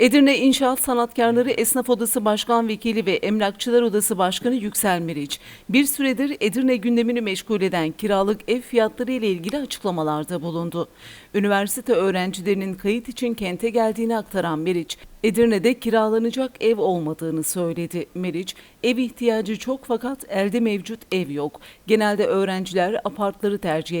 Edirne İnşaat Sanatkarları Esnaf Odası Başkan Vekili ve Emlakçılar Odası Başkanı Yüksel Meriç, bir süredir Edirne gündemini meşgul eden kiralık ev fiyatları ile ilgili açıklamalarda bulundu. Üniversite öğrencilerinin kayıt için kente geldiğini aktaran Meriç, Edirne'de kiralanacak ev olmadığını söyledi. Meriç, ev ihtiyacı çok fakat elde mevcut ev yok. Genelde öğrenciler apartları tercih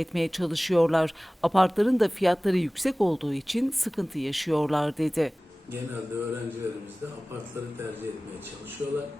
etmeye çalışıyorlar. Apartların da fiyatları yüksek olduğu için sıkıntı yaşıyorlar dedi. Genelde öğrencilerimiz de apartları tercih etmeye çalışıyorlar.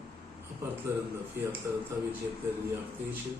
Apartların da fiyatları tabii ceplerini yaktığı için,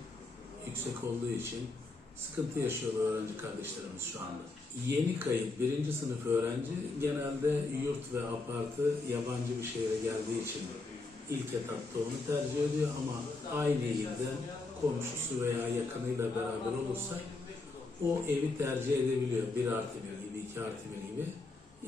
yüksek olduğu için sıkıntı yaşıyorlar öğrenci kardeşlerimiz şu anda. Yeni kayıt birinci sınıf öğrenci genelde yurt ve apartı yabancı bir şehre geldiği için ilk etapta onu tercih ediyor ama aynı ilde komşusu veya yakınıyla beraber olursa o evi tercih edebiliyor. Bir artı bir gibi, iki artı bir gibi.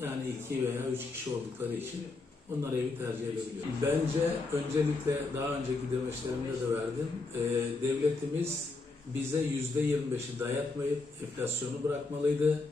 Yani iki veya üç kişi oldukları için onlar evi tercih edebiliyor. Bence öncelikle daha önceki demeçlerimde de verdim. Ee, devletimiz bize yüzde yirmi beşi dayatmayıp enflasyonu bırakmalıydı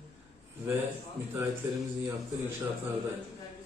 ve müteahhitlerimizin yaptığı inşaatlarda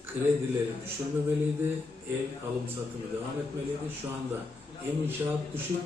kredileri düşürmemeliydi. Ev alım satımı devam etmeliydi. Şu anda hem inşaat düşük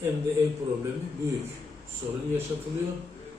hem de ev problemi büyük sorun yaşatılıyor.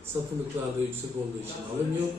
Satılıklarda yüksek olduğu için alım yok.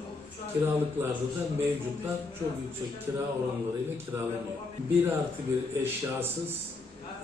Kiralıklarda da mevcutlar çok yüksek kira oranlarıyla kiralanıyor. Bir artı bir eşyasız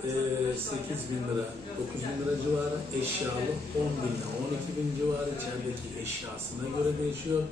e, 8 bin lira, 9 bin lira civarı, eşyalı 10 bin lira, 12 bin civarı içerideki eşyasına göre değişiyor.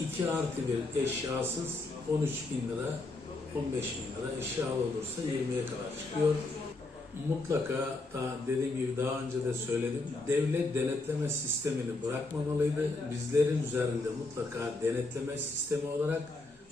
2 artı bir eşyasız 13 bin lira, 15 bin lira, eşyalı olursa 20'ye kadar çıkıyor. Mutlaka da dediğim gibi daha önce de söyledim. Devlet denetleme sistemini bırakmamalıydı. Bizlerin üzerinde mutlaka denetleme sistemi olarak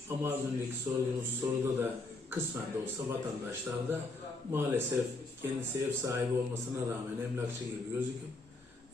ama az önceki sorduğunuz soruda da kısmen de olsa vatandaşlar da maalesef kendisi ev sahibi olmasına rağmen emlakçı gibi gözüküp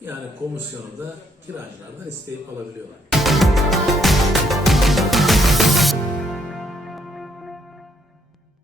yani komisyonu da kiracılardan isteyip alabiliyorlar.